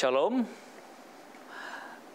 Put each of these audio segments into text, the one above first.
Shalom.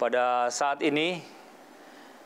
Pada saat ini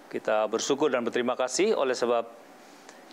kita bersyukur dan berterima kasih oleh sebab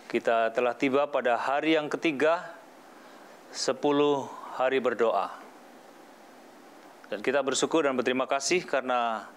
kita telah tiba pada hari yang ketiga 10 hari berdoa. Dan kita bersyukur dan berterima kasih karena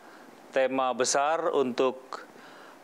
tema besar untuk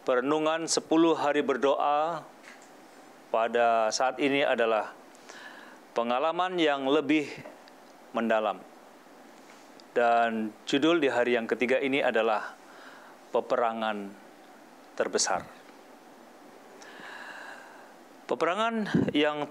perenungan 10 hari berdoa pada saat ini adalah pengalaman yang lebih mendalam. Dan judul di hari yang ketiga ini adalah peperangan terbesar. Peperangan yang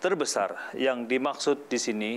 terbesar yang dimaksud di sini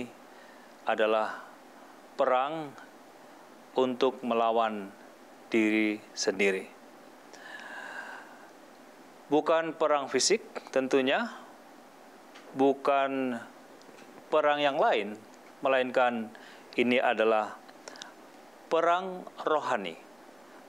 adalah perang untuk melawan diri sendiri. Bukan perang fisik tentunya, bukan perang yang lain, melainkan ini adalah perang rohani,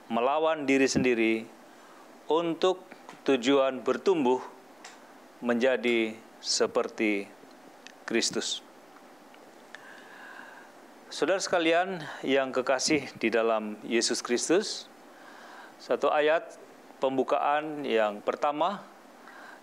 melawan diri sendiri untuk tujuan bertumbuh menjadi seperti Kristus. Saudara sekalian yang kekasih di dalam Yesus Kristus, satu ayat pembukaan yang pertama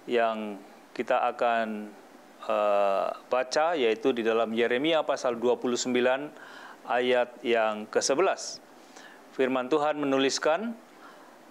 yang kita akan uh, baca yaitu di dalam Yeremia pasal 29 ayat yang ke-11. Firman Tuhan menuliskan,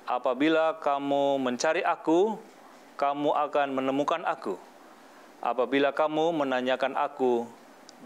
"Apabila kamu mencari aku, kamu akan menemukan aku. Apabila kamu menanyakan aku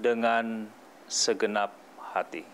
dengan segenap hati."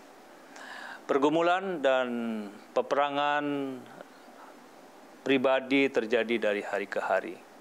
Pergumulan dan peperangan pribadi terjadi dari hari ke hari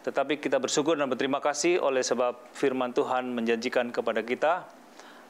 tetapi kita bersyukur dan berterima kasih oleh sebab firman Tuhan menjanjikan kepada kita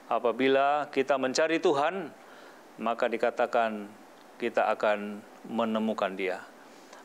apabila kita mencari Tuhan maka dikatakan kita akan menemukan Dia.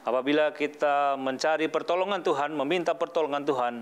Apabila kita mencari pertolongan Tuhan, meminta pertolongan Tuhan,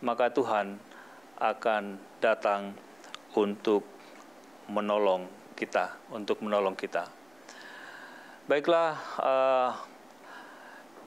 maka Tuhan akan datang untuk menolong kita, untuk menolong kita. Baiklah, uh,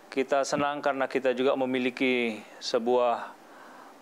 kita senang karena kita juga memiliki sebuah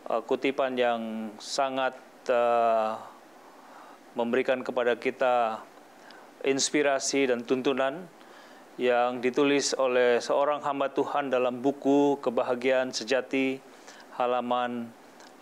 uh, kutipan yang sangat uh, memberikan kepada kita inspirasi dan tuntunan yang ditulis oleh seorang hamba Tuhan dalam buku Kebahagiaan Sejati halaman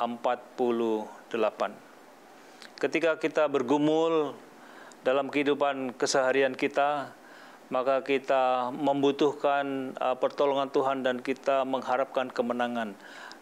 48. Ketika kita bergumul dalam kehidupan keseharian kita, maka kita membutuhkan uh, pertolongan Tuhan dan kita mengharapkan kemenangan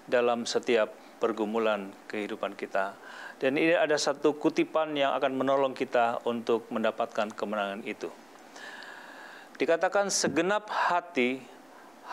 dalam setiap pergumulan kehidupan kita. Dan ini ada satu kutipan yang akan menolong kita untuk mendapatkan kemenangan itu. Dikatakan segenap hati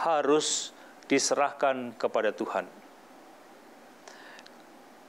harus diserahkan kepada Tuhan.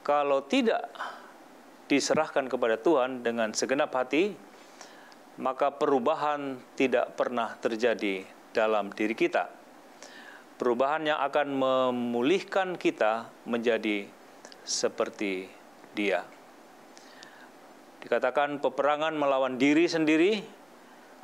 Kalau tidak diserahkan kepada Tuhan dengan segenap hati, maka perubahan tidak pernah terjadi dalam diri kita. Perubahan yang akan memulihkan kita menjadi seperti Dia. Dikatakan peperangan melawan diri sendiri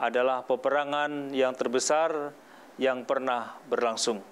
adalah peperangan yang terbesar yang pernah berlangsung.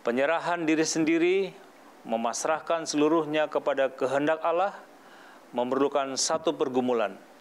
Penyerahan diri sendiri, memasrahkan seluruhnya kepada kehendak Allah, memerlukan satu pergumulan –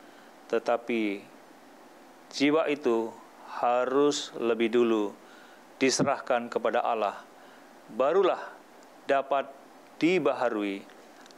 tetapi jiwa itu harus lebih dulu diserahkan kepada Allah, barulah dapat dibaharui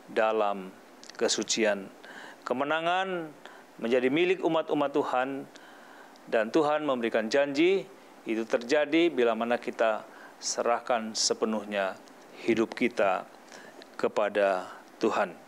dalam kesucian. Kemenangan menjadi milik umat-umat Tuhan dan Tuhan memberikan janji itu terjadi bila mana kita serahkan sepenuhnya hidup kita kepada Tuhan.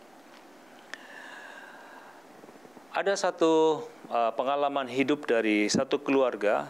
Ada satu uh, pengalaman hidup dari satu keluarga,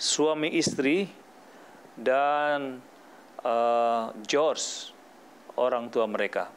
suami istri dan uh, George, orang tua mereka.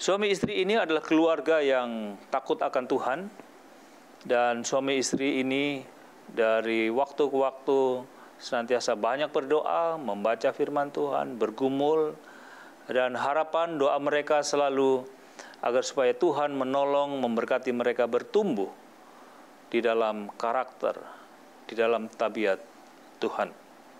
Suami istri ini adalah keluarga yang takut akan Tuhan dan suami istri ini dari waktu ke waktu senantiasa banyak berdoa, membaca firman Tuhan, bergumul dan harapan doa mereka selalu agar supaya Tuhan menolong memberkati mereka bertumbuh di dalam karakter, di dalam tabiat Tuhan.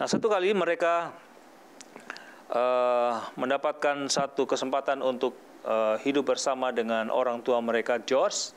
Nah, satu kali mereka uh, mendapatkan satu kesempatan untuk uh, hidup bersama dengan orang tua mereka George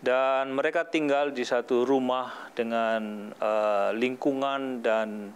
dan mereka tinggal di satu rumah dengan uh, lingkungan dan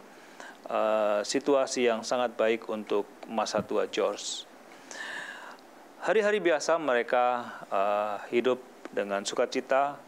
uh, situasi yang sangat baik untuk masa tua George. Hari-hari biasa mereka uh, hidup dengan sukacita,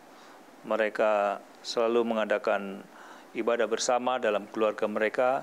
mereka selalu mengadakan ibadah bersama dalam keluarga mereka,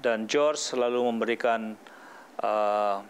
dan George selalu memberikan uh,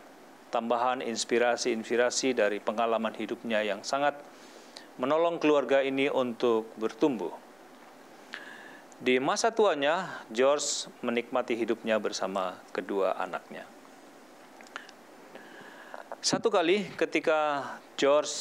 tambahan inspirasi-inspirasi dari pengalaman hidupnya yang sangat menolong keluarga ini untuk bertumbuh. Di masa tuanya, George menikmati hidupnya bersama kedua anaknya. Satu kali ketika George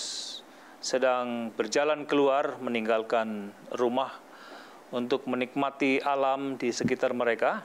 sedang berjalan keluar meninggalkan rumah untuk menikmati alam di sekitar mereka,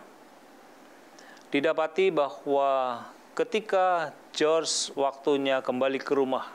didapati bahwa ketika George waktunya kembali ke rumah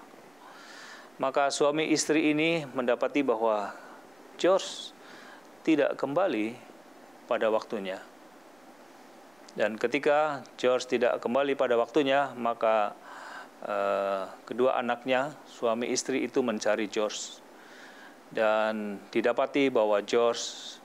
maka suami istri ini mendapati bahwa George tidak kembali pada waktunya. Dan ketika George tidak kembali pada waktunya, maka uh, kedua anaknya, suami istri itu mencari George. Dan didapati bahwa George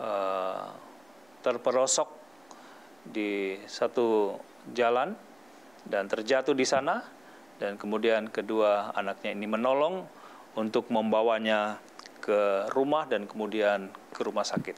uh, terperosok di satu jalan dan terjatuh di sana dan kemudian kedua anaknya ini menolong untuk membawanya ke rumah dan kemudian ke rumah sakit.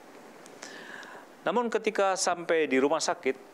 Namun ketika sampai di rumah sakit,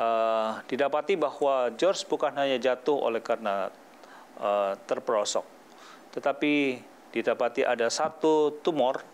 uh, didapati bahwa George bukan hanya jatuh oleh karena uh, terperosok, tetapi didapati ada satu tumor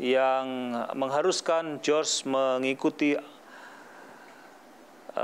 yang mengharuskan George mengikuti uh,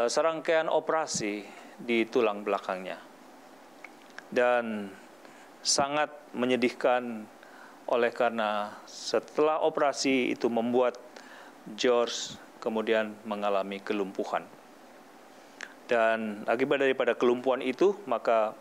serangkaian operasi di tulang belakangnya dan sangat menyedihkan oleh karena setelah operasi itu membuat George kemudian mengalami kelumpuhan. Dan akibat daripada kelumpuhan itu, maka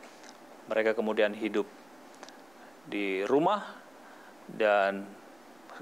mereka kemudian hidup di rumah dan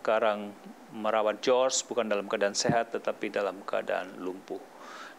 sekarang merawat George bukan dalam keadaan sehat tetapi dalam keadaan lumpuh.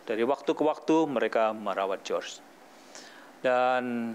Dari waktu ke waktu mereka merawat George. Dan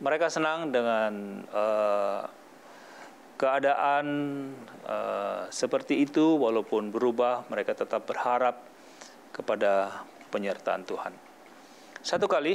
mereka senang dengan uh, keadaan uh, seperti itu walaupun berubah mereka tetap berharap kepada penyertaan Tuhan. Satu kali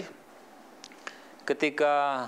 ketika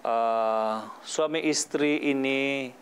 uh, suami istri ini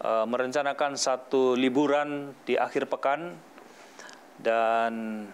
uh, merencanakan satu liburan di akhir pekan dan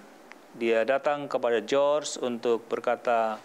dia datang kepada George untuk berkata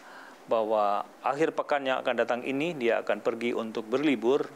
bahwa akhir pekan yang akan datang ini dia akan pergi untuk berlibur.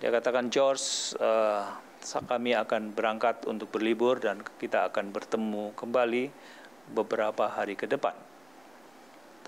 Dia katakan George, uh, kami akan berangkat untuk berlibur dan kita akan bertemu kembali beberapa hari ke depan.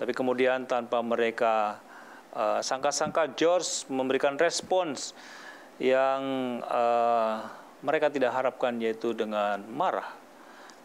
Tapi kemudian tanpa mereka uh, sangka-sangka George memberikan respons yang uh, mereka tidak harapkan yaitu dengan marah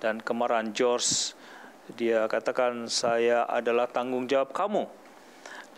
dan kemarahan George dia katakan saya adalah tanggung jawab kamu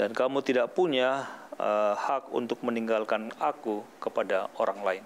dan kamu tidak punya uh, hak untuk meninggalkan aku kepada orang lain.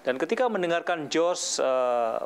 Dan ketika mendengarkan George uh,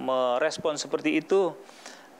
merespon seperti itu,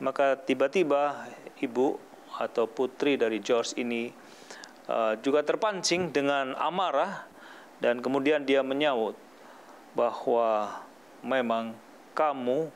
maka tiba-tiba ibu atau putri dari George ini uh, juga terpancing dengan amarah dan kemudian dia menyaut bahwa memang kamu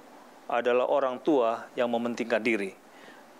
adalah orang tua yang mementingkan diri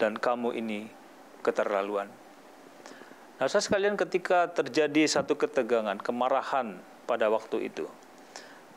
dan kamu ini keterlaluan. Nah, saya sekalian ketika terjadi satu ketegangan, kemarahan pada waktu itu,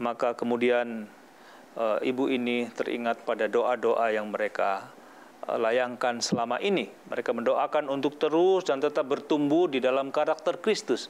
maka kemudian e, ibu ini teringat pada doa-doa yang mereka layangkan selama ini. Mereka mendoakan untuk terus dan tetap bertumbuh di dalam karakter Kristus.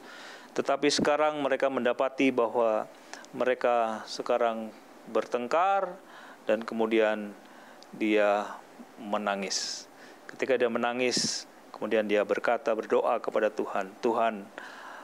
Tetapi sekarang mereka mendapati bahwa mereka sekarang bertengkar, dan kemudian dia menangis. Ketika dia menangis, kemudian dia berkata, berdoa kepada Tuhan, Tuhan,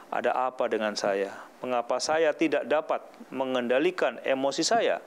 ada apa dengan saya? Mengapa saya tidak dapat mengendalikan emosi saya?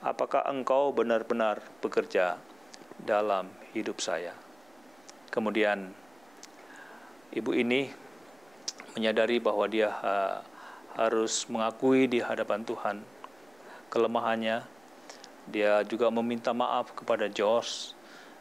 Apakah engkau benar-benar bekerja dalam hidup saya? Kemudian ibu ini menyadari bahwa dia uh, harus mengakui di hadapan Tuhan kelemahannya, dia juga meminta maaf kepada George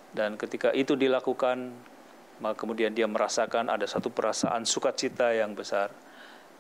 Dan ketika itu dilakukan, maka kemudian dia merasakan ada satu perasaan sukacita yang besar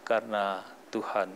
karena Tuhan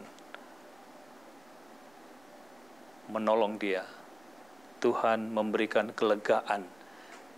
menolong dia. Tuhan memberikan kelegaan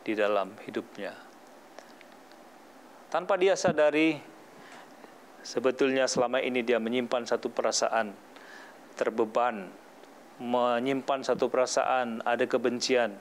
di dalam hidupnya. Tanpa dia sadari, sebetulnya selama ini dia menyimpan satu perasaan terbeban, menyimpan satu perasaan ada kebencian,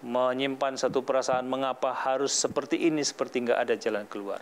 menyimpan satu perasaan mengapa harus seperti ini, seperti nggak ada jalan keluar.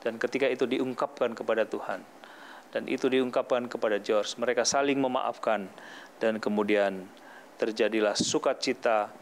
Dan ketika itu diungkapkan kepada Tuhan, dan itu diungkapkan kepada George, mereka saling memaafkan, dan kemudian terjadilah sukacita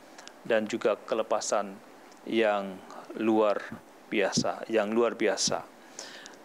dan juga kelepasan yang luar biasa, yang luar biasa.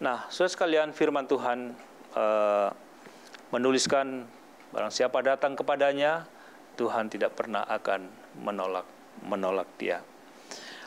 Nah, saudara sekalian, firman Tuhan uh, menuliskan barang siapa datang kepadanya, Tuhan tidak pernah akan menolak menolak dia.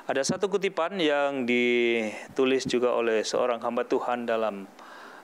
Ada satu kutipan yang ditulis juga oleh seorang hamba Tuhan dalam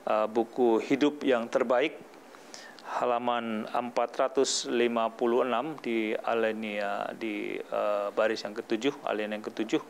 uh, buku Hidup yang Terbaik halaman 456 di alinea di uh, baris yang ketujuh, alinea yang ketujuh.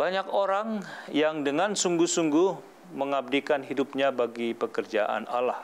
Banyak orang yang dengan sungguh-sungguh mengabdikan hidupnya bagi pekerjaan Allah.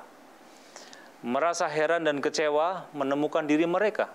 Merasa heran dan kecewa menemukan diri mereka.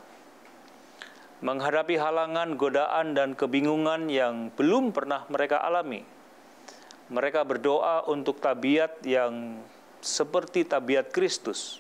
Menghadapi halangan, godaan, dan kebingungan yang belum pernah mereka alami. Mereka berdoa untuk tabiat yang seperti tabiat Kristus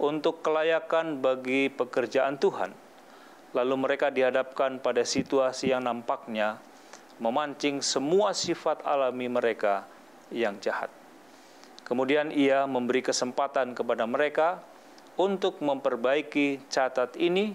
untuk kelayakan bagi pekerjaan Tuhan. Lalu mereka dihadapkan pada situasi yang nampaknya memancing semua sifat alami mereka yang jahat. Kemudian ia memberi kesempatan kepada mereka untuk memperbaiki catat ini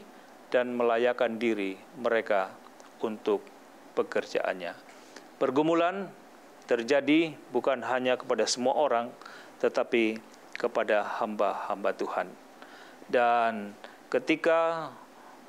dan melayakan diri mereka untuk pekerjaannya. Pergumulan terjadi bukan hanya kepada semua orang, tetapi kepada hamba-hamba Tuhan. Dan ketika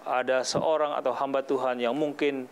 ada seorang atau hamba Tuhan yang mungkin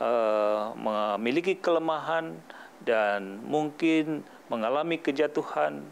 uh, memiliki kelemahan dan mungkin mengalami kejatuhan,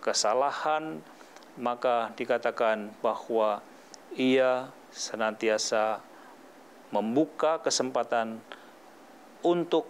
kesalahan, maka dikatakan bahwa ia senantiasa membuka kesempatan untuk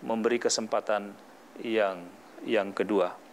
memberi kesempatan yang yang kedua.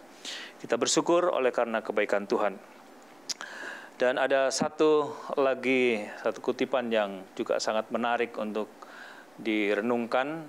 Kita bersyukur oleh karena kebaikan Tuhan. Dan ada satu lagi, satu kutipan yang juga sangat menarik untuk direnungkan,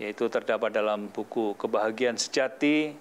yaitu terdapat dalam buku Kebahagiaan Sejati,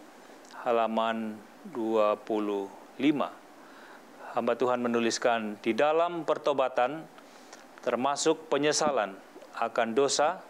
halaman 25. Hamba Tuhan menuliskan, di dalam pertobatan termasuk penyesalan akan dosa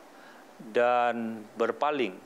dan berpaling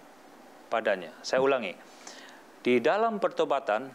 padanya. Saya ulangi, di dalam pertobatan,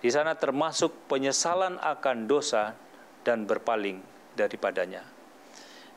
di sana termasuk penyesalan akan dosa dan berpaling daripadanya.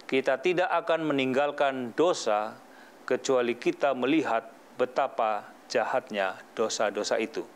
Kita tidak akan meninggalkan dosa kecuali kita melihat betapa jahatnya dosa-dosa itu.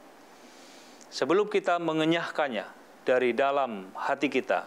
Sebelum kita mengenyahkannya dari dalam hati kita,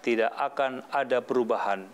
tidak akan ada perubahan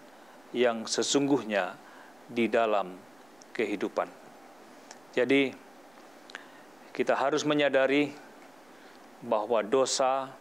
yang sesungguhnya di dalam kehidupan. Jadi, kita harus menyadari bahwa dosa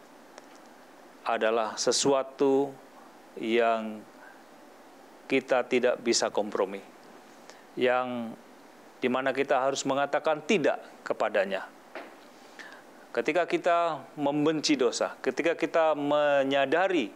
adalah sesuatu yang kita tidak bisa kompromi, yang di mana kita harus mengatakan tidak kepadanya. Ketika kita membenci dosa, ketika kita menyadari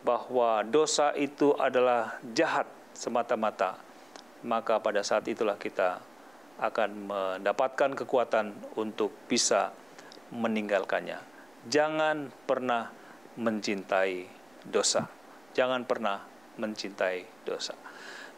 bahwa dosa itu adalah jahat semata-mata, maka pada saat itulah kita akan mendapatkan kekuatan untuk bisa meninggalkannya. Jangan pernah mencintai dosa. Jangan pernah mencintai dosa.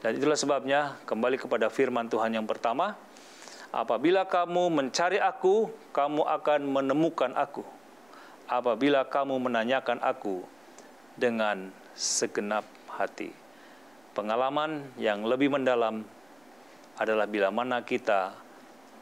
Dan itulah sebabnya kembali kepada firman Tuhan yang pertama, apabila kamu mencari aku, kamu akan menemukan aku. Apabila kamu menanyakan aku dengan segenap hati. Pengalaman yang lebih mendalam adalah bila mana kita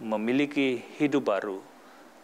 memiliki hidup baru,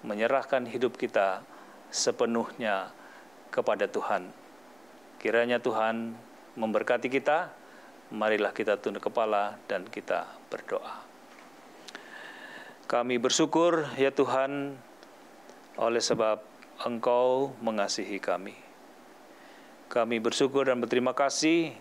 menyerahkan hidup kita sepenuhnya kepada Tuhan. Kiranya Tuhan memberkati kita, marilah kita tunduk kepala dan kita berdoa. Kami bersyukur ya Tuhan oleh sebab Engkau mengasihi kami. Kami bersyukur dan berterima kasih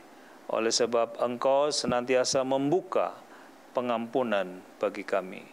oleh sebab Engkau senantiasa membuka pengampunan bagi kami,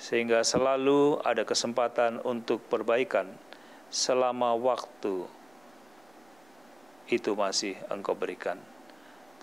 sehingga selalu ada kesempatan untuk perbaikan selama waktu itu masih Engkau berikan.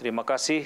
Terima kasih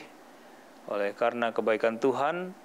oleh karena kebaikan Tuhan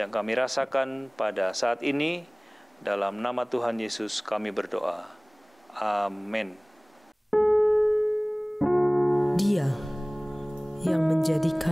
yang kami rasakan pada saat ini. Dalam nama Tuhan Yesus kami berdoa. Amin. Dia yang menjadikan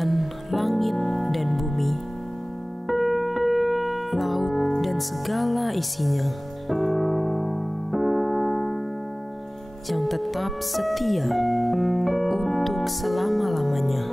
segala isinya, yang tetap setia untuk selama-lamanya.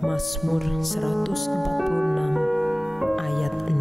Mazmur 146 ayat 6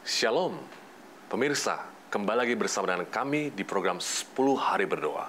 Shalom, pemirsa, kembali lagi bersama dengan kami di program 10 Hari Berdoa.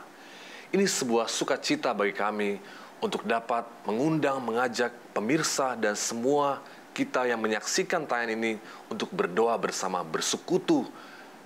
Ini sebuah sukacita bagi kami untuk dapat mengundang, mengajak pemirsa dan semua kita yang menyaksikan tayangan ini untuk berdoa bersama, bersekutu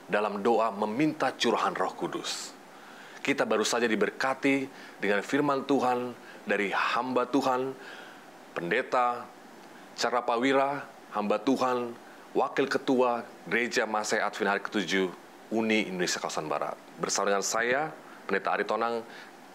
dalam doa meminta curahan roh kudus kita baru saja diberkati dengan firman Tuhan dari hamba Tuhan, pendeta, cara pawira, hamba Tuhan, wakil ketua Gereja Masai Advent Hari Ketujuh Uni Indonesia Kawasan Barat. Bersama dengan saya, pendeta Ari Tonang,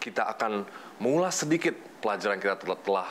kita akan mengulas sedikit pelajaran kita telah, telah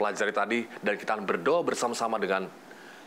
pelajari tadi dan kita akan berdoa bersama-sama dengan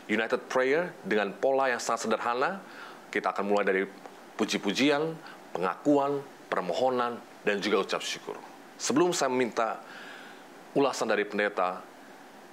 United Prayer dengan pola yang sangat sederhana. Kita akan mulai dari puji-pujian, pengakuan, permohonan, dan juga ucap syukur. Sebelum saya meminta ulasan dari pendeta,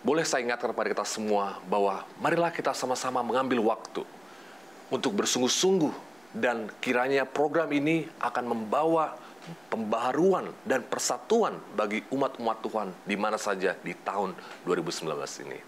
boleh saya ingatkan kepada kita semua bahwa marilah kita sama-sama mengambil waktu untuk bersungguh-sungguh dan kiranya program ini akan membawa pembaharuan dan persatuan bagi umat-umat Tuhan di mana saja di tahun 2019 ini.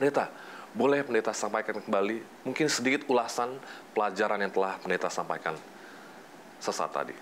Pendeta, boleh pendeta sampaikan kembali mungkin sedikit ulasan pelajaran yang telah pendeta sampaikan sesaat tadi.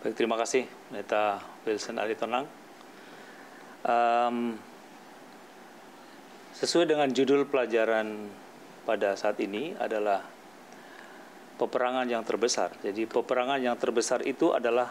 Baik, terima kasih Neta Wilson Aritonang. Um, sesuai dengan judul pelajaran pada saat ini adalah peperangan yang terbesar. Jadi peperangan yang terbesar itu adalah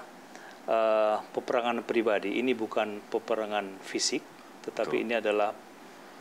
uh, peperangan pribadi. Ini bukan peperangan fisik, tetapi Betul. ini adalah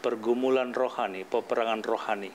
pergumulan rohani, peperangan rohani.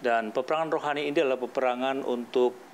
Dan peperangan rohani ini adalah peperangan untuk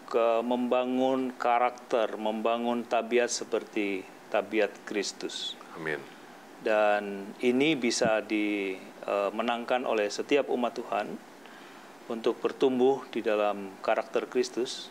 membangun karakter, membangun tabiat seperti tabiat Kristus. Amin. Dan ini bisa dimenangkan oleh setiap umat Tuhan untuk bertumbuh di dalam karakter Kristus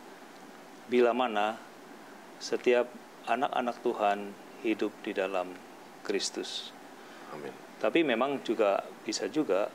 bila mana setiap anak-anak Tuhan hidup di dalam Kristus. Amin. Tapi memang juga bisa juga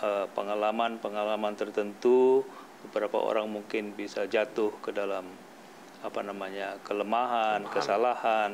eh, pengalaman-pengalaman tertentu beberapa orang mungkin bisa jatuh ke dalam apa namanya kelemahan, Kelemahan. kesalahan.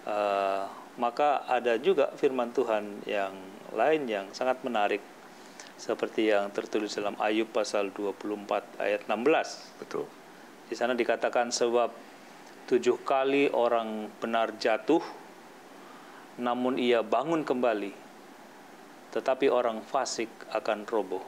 Uh, maka ada juga firman Tuhan yang lain yang sangat menarik seperti yang tertulis dalam Ayub pasal 24 ayat 16. Betul. Di sana dikatakan sebab tujuh kali orang benar jatuh, namun ia bangun kembali, tetapi orang fasik akan roboh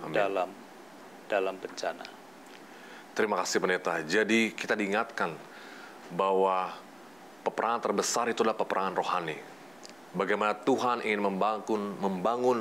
Amin. dalam dalam bencana. Terima kasih pendeta. Jadi kita diingatkan bahwa peperangan terbesar itu adalah peperangan rohani. Bagaimana Tuhan ingin membangun membangun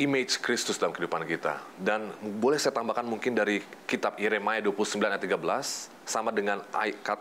image Kristus dalam kehidupan kita. Dan boleh saya tambahkan mungkin dari kitab Yeremia 29 ayat 13 sama dengan ayat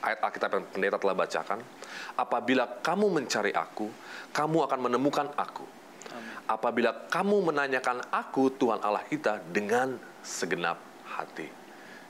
ayat Alkitab yang pendeta telah bacakan. Apabila kamu mencari aku, kamu akan menemukan aku apabila kamu menanyakan aku Tuhan Allah kita dengan segenap hati.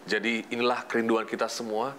Jadi inilah kerinduan kita semua,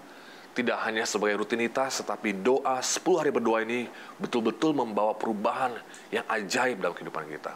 tidak hanya sebagai rutinitas, tetapi doa 10 hari berdoa ini betul-betul membawa perubahan yang ajaib dalam kehidupan kita.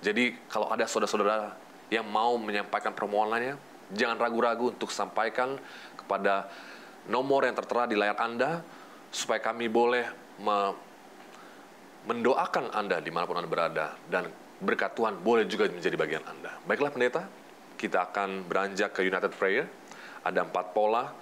Jadi kalau ada saudara-saudara yang mau menyampaikan permohonannya, jangan ragu-ragu untuk sampaikan kepada nomor yang tertera di layar Anda, supaya kami boleh mendoakan Anda di mana pun Anda berada dan berkat Tuhan boleh juga menjadi bagian Anda. Baiklah pendeta, kita akan beranjak ke United Prayer. Ada empat pola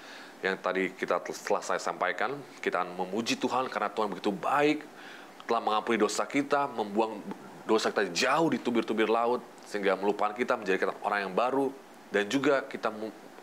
yang tadi kita telah saya sampaikan. Kita akan memuji Tuhan karena Tuhan begitu baik, telah mengampuni dosa kita, membuang dosa kita jauh di tubir-tubir laut, sehingga melupakan kita menjadi orang yang baru. dan juga kita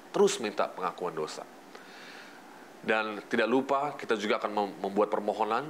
terus minta pengakuan dosa. Dan tidak lupa kita juga akan mem- membuat permohonan,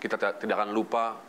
kita tidak akan lupa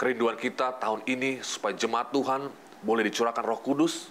kerinduan kita tahun ini supaya jemaat Tuhan boleh dicurahkan Roh Kudus,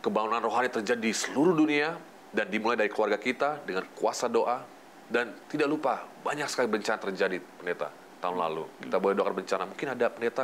kebangunan rohani terjadi di seluruh dunia dan dimulai dari keluarga kita dengan kuasa doa dan tidak lupa banyak sekali bencana terjadi pendeta tahun lalu. Kita boleh doakan bencana. Mungkin ada pendeta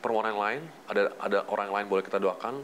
permohonan yang lain, ada ada orang yang lain boleh kita doakan.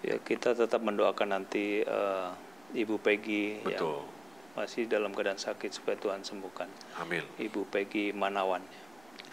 Ya, kita tetap mendoakan nanti eh, Ibu Peggy Betul. yang masih dalam keadaan sakit supaya Tuhan sembuhkan. Amin. Ibu Peggy Manawan.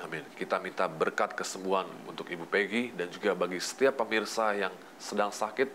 Amin. Kita minta berkat kesembuhan untuk Ibu Peggy dan juga bagi setiap pemirsa yang sedang sakit,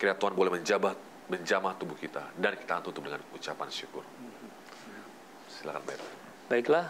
kiranya Tuhan boleh menjabat menjamah tubuh kita dan kita tutup dengan ucapan syukur. Silakan Pak. Baiklah,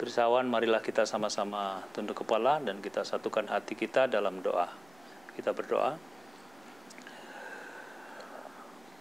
bersawan marilah kita sama-sama tunduk kepala dan kita satukan hati kita dalam doa. Kita berdoa.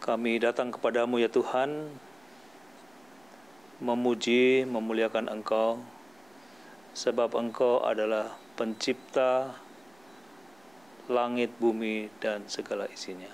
Kami datang kepadamu ya Tuhan, memuji, memuliakan Engkau, sebab Engkau adalah pencipta langit, bumi, dan segala isinya.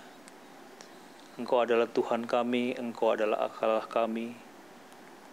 Engkau adalah Tuhan kami, Engkau adalah Allah kami,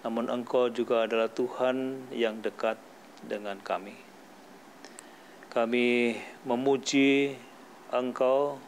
namun Engkau juga adalah Tuhan yang dekat dengan kami. Kami memuji Engkau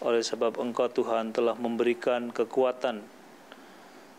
oleh sebab Engkau Tuhan telah memberikan kekuatan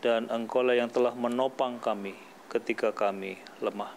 dan Engkaulah yang telah menopang kami ketika kami lemah.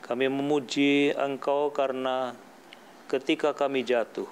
Kami memuji Engkau karena ketika kami jatuh,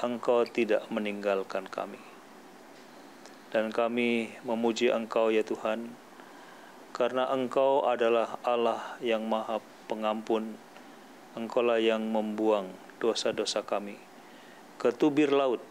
Engkau tidak meninggalkan kami. Dan kami memuji Engkau ya Tuhan, karena Engkau adalah Allah yang maha pengampun. Engkaulah yang membuang dosa-dosa kami ke tubir laut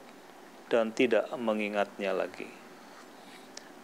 dan tidak mengingatnya lagi.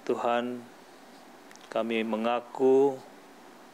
Tuhan, kami mengaku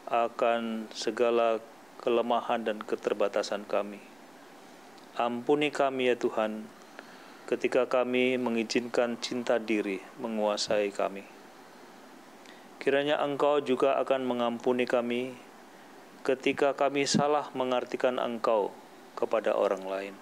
akan segala kelemahan dan keterbatasan kami. Ampuni kami ya Tuhan, ketika kami mengizinkan cinta diri menguasai kami. Kiranya Engkau juga akan mengampuni kami ketika kami salah mengartikan Engkau kepada orang lain.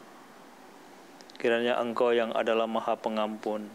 Kiranya Engkau yang adalah Maha Pengampun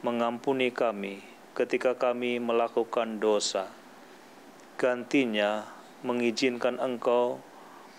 mengampuni kami ketika kami melakukan dosa. Gantinya mengizinkan Engkau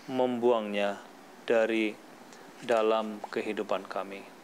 membuangnya dari dalam kehidupan kami.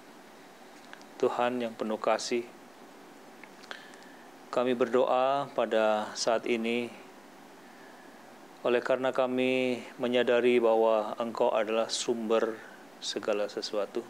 Tuhan yang penuh kasih, kami berdoa pada saat ini oleh karena kami menyadari bahwa Engkau adalah sumber segala sesuatu.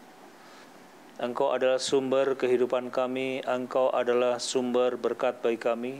Engkau adalah sumber kehidupan kami, Engkau adalah sumber berkat bagi kami,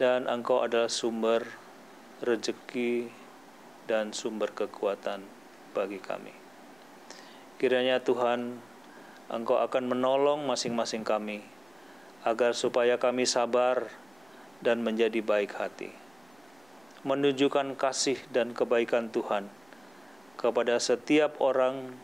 dan Engkau adalah sumber rezeki dan sumber kekuatan bagi kami. Kiranya Tuhan, Engkau akan menolong masing-masing kami, agar supaya kami sabar dan menjadi baik hati. Menunjukkan kasih dan kebaikan Tuhan kepada setiap orang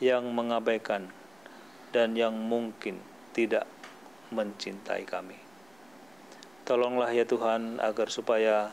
yang mengabaikan dan yang mungkin tidak mencintai kami. Tolonglah ya Tuhan agar supaya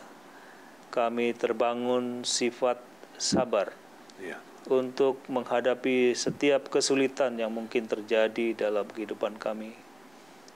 kami terbangun sifat sabar Iya. Untuk menghadapi setiap kesulitan yang mungkin terjadi dalam kehidupan kami.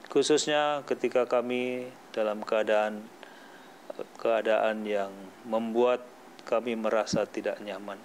Khususnya ketika kami dalam keadaan keadaan yang membuat kami merasa tidak nyaman.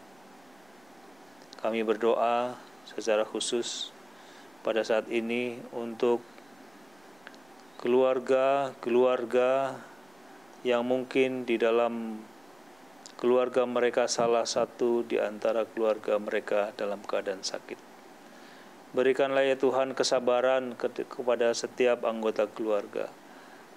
Kami berdoa secara khusus pada saat ini untuk keluarga-keluarga yang mungkin di dalam keluarga mereka salah satu di antara keluarga mereka dalam keadaan sakit. Berikanlah ya Tuhan kesabaran ke- kepada setiap anggota keluarga,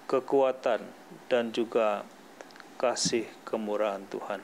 kekuatan dan juga kasih kemurahan Tuhan.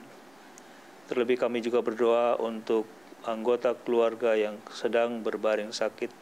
Terlebih kami juga berdoa untuk anggota keluarga yang sedang berbaring sakit.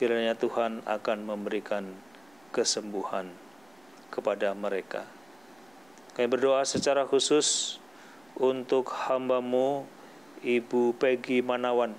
Kiranya Tuhan akan memberikan kesembuhan kepada mereka. Kami berdoa secara khusus untuk hambamu Ibu Peggy Manawan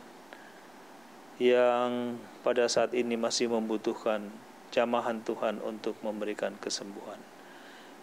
yang pada saat ini masih membutuhkan jamahan Tuhan untuk memberikan kesembuhan.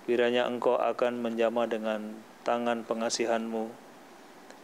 Kiranya engkau akan menjamah dengan tangan pengasihanmu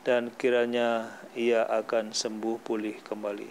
dan kiranya ia akan sembuh pulih kembali.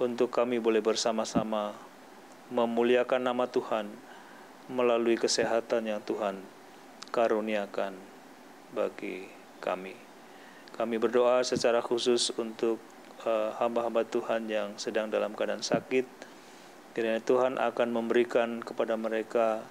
Untuk kami boleh bersama-sama memuliakan nama Tuhan melalui kesehatan yang Tuhan karuniakan bagi kami. Kami berdoa secara khusus untuk uh, hamba-hamba Tuhan yang sedang dalam keadaan sakit. Kiranya Tuhan akan memberikan kepada mereka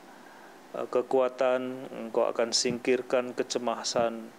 uh, kekuatan, Engkau akan singkirkan kecemasan,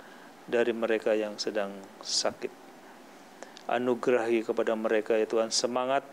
dari mereka yang sedang sakit. Anugerahi kepada mereka ya Tuhan semangat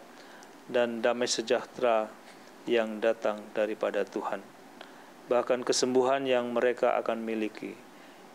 dan damai sejahtera yang datang daripada Tuhan. Bahkan kesembuhan yang mereka akan miliki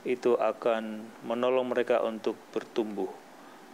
itu akan menolong mereka untuk bertumbuh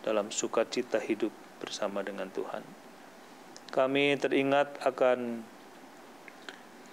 dalam sukacita hidup bersama dengan Tuhan. Kami teringat akan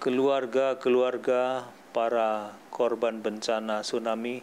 keluarga-keluarga para korban bencana tsunami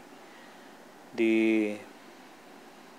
di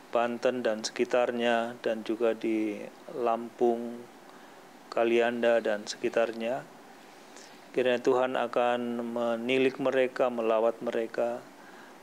Banten dan sekitarnya dan juga di Lampung, Kalianda dan sekitarnya. Kiranya Tuhan akan menilik mereka, melawat mereka,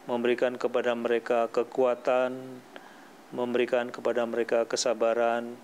memberikan kepada mereka kekuatan, memberikan kepada mereka kesabaran,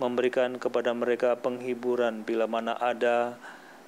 memberikan kepada mereka penghiburan bila mana ada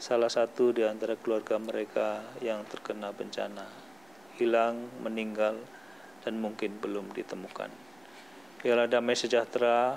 salah satu di antara keluarga mereka yang terkena bencana, hilang, meninggal, dan mungkin belum ditemukan. Biarlah damai sejahtera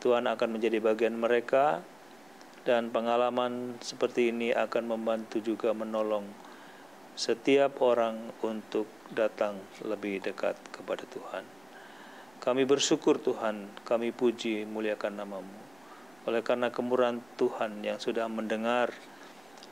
Tuhan akan menjadi bagian mereka dan pengalaman seperti ini akan membantu juga menolong setiap orang untuk datang lebih dekat kepada Tuhan. Kami bersyukur Tuhan, kami puji muliakan namamu. Oleh karena kemurahan Tuhan yang sudah mendengar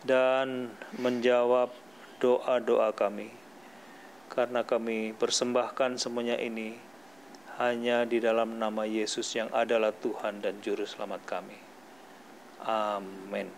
dan menjawab doa-doa kami karena kami persembahkan semuanya ini hanya di dalam nama Yesus yang adalah Tuhan dan Juru Selamat kami. Amin.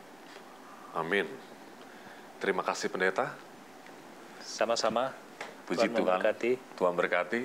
Amin. Terima kasih pendeta. Sama-sama. Puji Tuhan. Tuhan. memberkati. Tuhan berkati.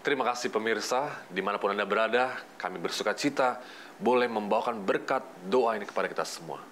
Terima kasih pemirsa, di mana pun Anda berada, kami bersuka cita boleh membawakan berkat doa ini kepada kita semua.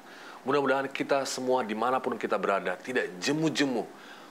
Mudah-mudahan kita semua di mana pun kita berada tidak jemu-jemu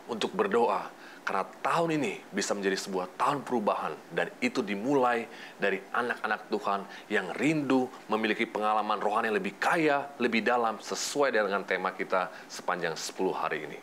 untuk berdoa, karena tahun ini bisa menjadi sebuah tahun perubahan dan itu dimulai dari anak-anak Tuhan yang rindu memiliki pengalaman rohani yang lebih kaya, lebih dalam sesuai dengan tema kita sepanjang 10 hari ini.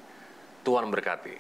Tuhan berkati.